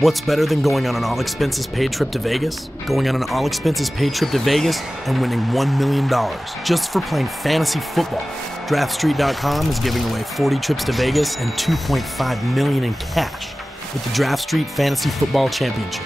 What's better than going on an all expenses paid trip to Vegas? Going on an all expenses paid trip to Vegas and winning $1 million just for playing fantasy football. DraftStreet.com is giving away 40 trips to Vegas and 2.5 million in cash with the DraftStreet Fantasy Football Championship.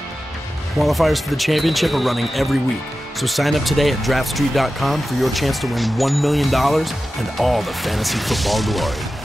Qualifiers for the championship are running every week, so sign up today at DraftStreet.com for your chance to win $1 million and all the fantasy football glory.